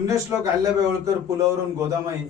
पुण्यश्लोक अहिल्याबाई होळकर पुलावरून गोदामाई.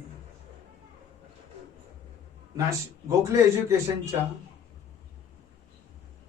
नाश गोखले एज्युकेशनच्या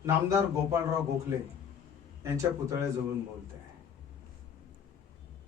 नामदार गोपाळराव गोखले यांच्या पुतळ्याजवळून बोलते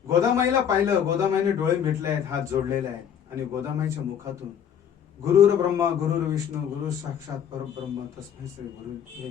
गोदामाईला पाहिलं गोदामाईने डोळे मिटले आहेत हात जोडलेले आहेत आणि गोदामाईच्या मुखातून गुरुर ब्रह्मा गुरुर विष्णू गुरु साक्षात परब्रह्म तस्मै श्री गुरु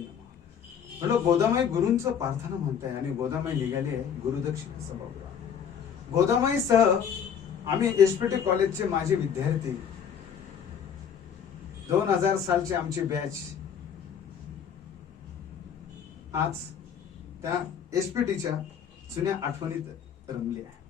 म्हणलं गोदामाई गुरूंचं प्रार्थना म्हणताय आणि गोदामाई निघाली आहे गुरुदक्षिणा सभागृहात गोदामाईसह आम्ही एसपीटी कॉलेजचे माझे विद्यार्थी. दोन हजार सालची आमची बॅच आज त्या एसपीटीच्या जुन्या आठवणीत रमली आहे.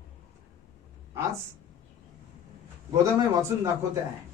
आज गोदामाई वाचून दाखवते आहे.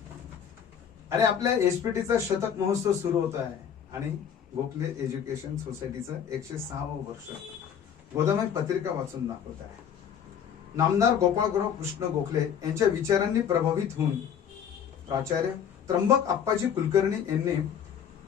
अरे आपल्या एसपीटीचा शतक महोत्सव सुरू होत आहे आणि गोखले एज्युकेशन सोसायटीचं एकशे सहावं वर्ष. गोदामाई पत्रिका वाचून दाखवत आहे. नामदार गोपाळगुराव कृष्ण गोखले यांच्या विचारांनी प्रभावित होऊन प्राचार्य त्र्यंबक आप्पाजी कुलकर्णी यांनी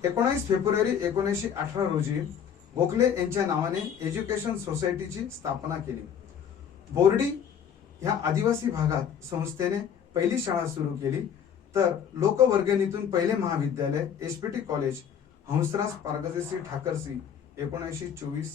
एकोणीस फेब्रुवारी एकोणीसशे अठरा रोजी गोखले यांच्या नावाने एज्युकेशन सोसायटीची स्थापना केली. बोर्डी ह्या आदिवासी भागात संस्थेने पहिली शाळा सुरू केली. तर लोकवर्गणीतून पहिले महाविद्यालय H P T college Hansraj Pragji Thackersey एकोणीसशे चोवीस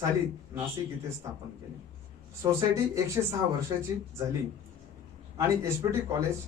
साली नाशिक येथे स्थापन केले. सोसायटी एकशे सहा वर्षाची झाली आणि एसपीटी कॉलेज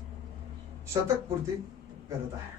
शतक पूर्ती करत आहे.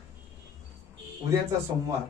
उद्याचा सोमवार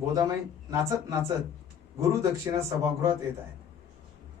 गोदामाई नाचत नाचत गुरुदक्षिणा सभागृहात येत आहे.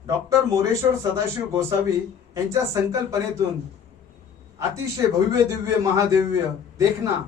डॉक्टर मोरेश्वर सदाशिव गोसावी यांच्या संकल्पनेतून अतिशय भव्य दिव्य महादिव्य देखना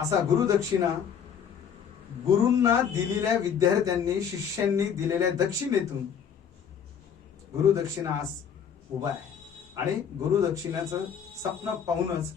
असा गुरुदक्षिणा गुरूंना दिलेल्या विद्यार्थ्यांनी शिष्यांनी दिलेल्या दक्षिणेतून गुरुदक्षिणा आज उभा आहे. आणि गुरुदक्षिणाचं स्वप्न पाहूनच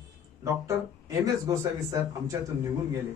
doctor M S Gosavi sir आमच्यातून निघून गेले.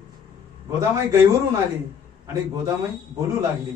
गोदामाई गैवरून आली आणि गोदामाई बोलू लागली.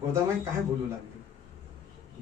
गोदामाई काय बोलू लागली?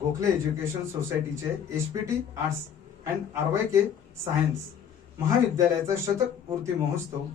गोखले एज्युकेशन सोसायटीचे H P T arts and R Y K science महाविद्यालयाचा शतक पूर्ती महोत्सव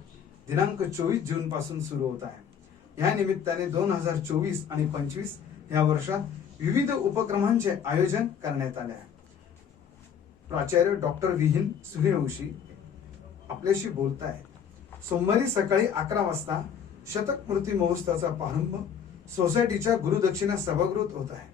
दिनांक चोवीस जून पासून सुरू होत आहे. या निमित्ताने दोन हजार चोवीस आणि पंचवीस या वर्षात विविध उपक्रमांचे आयोजन करण्यात आले आहे. प्राचार्य डॉक्टर विहीन सूर्यवंशी आपल्याशी बोलत आहेत. सोमवारी सकाळी अकरा वाजता शतक मूर्ती महोत्सवाचा प्रारंभ सोसायटीच्या गुरुदक्षिणा सभागृहात होत आहे.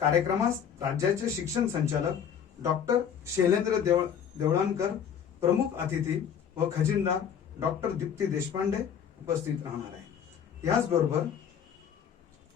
कार्यक्रमास राज्याचे शिक्षण संचालक डॉक्टर शैलेंद्र देवळ देवळांकर प्रमुख अतिथी व खजिनदार डॉक्टर दीप्ती देशपांडे उपस्थित राहणार आहे याचबरोबर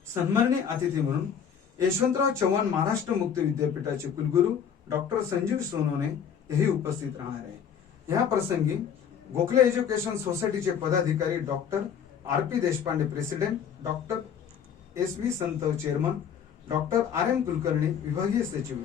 सन्माननीय अतिथी म्हणून यशवंतराव चव्हाण महाराष्ट्र मुक्त विद्यापीठाचे कुलगुरू डॉक्टर संजीव सोनोने हेही उपस्थित राहणार आहे. या प्रसंगी गोखले एज्युकेशन सोसायटीचे पदाधिकारी doctor R P Deshpande president doctor S V Sant chairman doctor R M Kulkarni विभागीय सचिव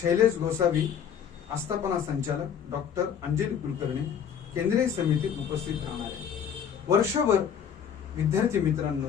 शैलेश गोसावी आस्थापना संचालक डॉक्टर अंजली कुलकर्णी केंद्रीय समितीत उपस्थित राहणार आहे. वर्षभर विद्यार्थी मित्रांनो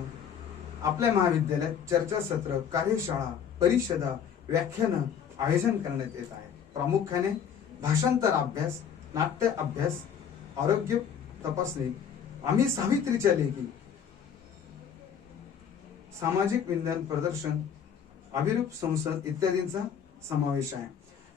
आपल्या महाविद्यालयात चर्चासत्र कार्यशाळा परिषदा व्याख्यानं आयोजन करण्यात येत आहे. प्रामुख्याने भाषांतर अभ्यास नाट्य अभ्यास आरोग्य तपासणी आम्ही सावित्रीच्या लेखी सामाजिक विज्ञान प्रदर्शन अभिरूप संसद इत्यादींचा समावेश आहे.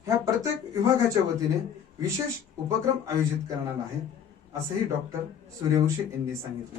ह्या प्रत्येक विभागाच्या वतीने विशेष उपक्रम आयोजित करणार आहे असंही डॉक्टर सूर्यवंशी यांनी सांगितलं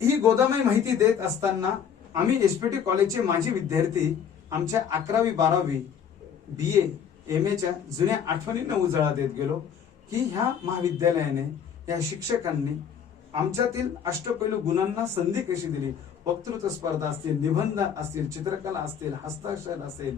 ही गोदामाई माहिती देत असताना आम्ही एसपीटी कॉलेजचे माजी विद्यार्थी आमच्या अकरावी बारावी बी ए एम एच्या जुन्या आठवणींना उजाळा देत गेलो की ह्या महाविद्यालयाने या शिक्षकांनी आमच्यातील अष्टपैलू गुणांना संधी कशी दिली? वक्तृत्व स्पर्धा असतील निबंध असतील चित्रकला असतील हस्ताक्षर असेल.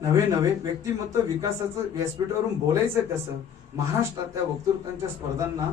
नवे नवे व्यक्तिमत्व विकासाचं व्यासपीठावरून बोलायचं कसं? महाराष्ट्रात त्या वक्तृत्वांच्या स्पर्धांना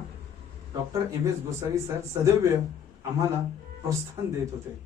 doctor M S Gosavi sir सदैव आम्हाला प्रोत्साहन देत होते.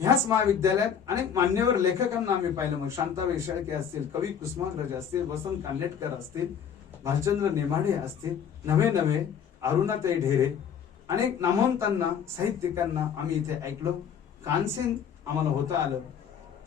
ह्याच महाविद्यालयात अनेक मान्यवर लेखकांना आम्ही पाहिलं. मग शांताबाई शेळके असतील कवी कुसुमाग्रज असतील वसंत कानेटकर असतील भालचंद्र नेमाडे असतील नवे नवे अरुणाताई ढेरे अनेक नामवंतांना साहित्यिकांना आम्ही इथे ऐकलो. कानसेन आम्हाला होता आलं.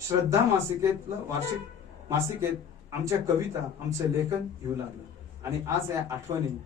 श्रद्धा मासिकेतलं वार्षिक मासिकेत आमच्या कविता आमचं लेखन येऊ लागलं. आणि आज या आठवणी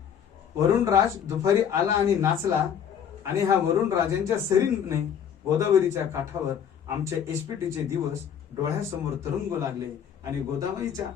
वरुण राज दुपारी आला आणि नाचला आणि हा वरुण राजांच्या सरीने गोदावरीच्या काठावर आमचे एसपीटीचे दिवस डोळ्यासमोर तरंगू लागले आणि गोदावरीच्या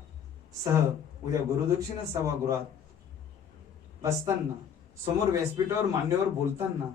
सह उद्या गुरुदक्षिणा सभागृहात बसताना समोर व्यासपीठावर मान्यवर बोलताना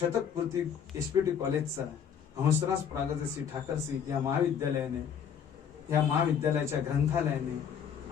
शतकपूर्ती एसपीटी कॉलेजचा हंसराज प्रागतसी ठाकरसी या महाविद्यालयाने या महाविद्यालयाच्या ग्रंथालयाने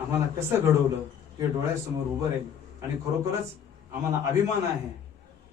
आम्हाला कसं घडवलं हे डोळ्यासमोर उभं राहील? आणि खरोखरच आम्हाला अभिमान आहे.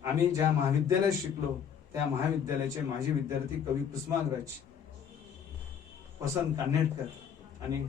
आम्ही ज्या महाविद्यालयात शिकलो त्या महाविद्यालयाचे माजी विद्यार्थी कवी कुसुमाग्रज वसंत कानेटकर आणि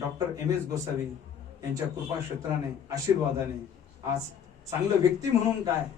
डॉक्टर एम एस गोसावी यांच्या कृपा क्षेत्राने आशीर्वादाने आज चांगलं व्यक्ती म्हणून काय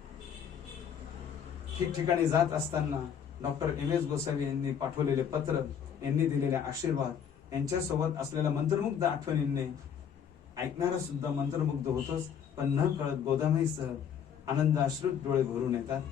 ठिकठिकाणी जात असताना डॉक्टर एम एस गोसावी यांनी पाठवलेले पत्र यांनी दिलेले आशीर्वाद यांच्यासोबत असलेल्या मंत्रमुग्ध आठवणींनी ऐकणारा सुद्धा मंत्रमुग्ध होतोच. पण न कळत गोदामाईसह आनंद अश्रुत डोळे भरून येतात.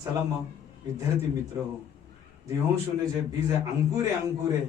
चला मग विद्यार्थी मित्र हो दिवंशूने जे बीज आहे अंकुरे अंकुरे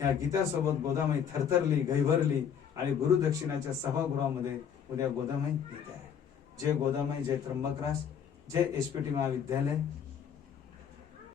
या गीतासोबत गोदामाई थरथरली गैभरली आणि गुरुदक्षिणाच्या सभागृहामध्ये उद्या गोदामाई येत आहे. जय गोदामाई जय त्र्यंबकरास जय एसपीटी महाविद्यालय.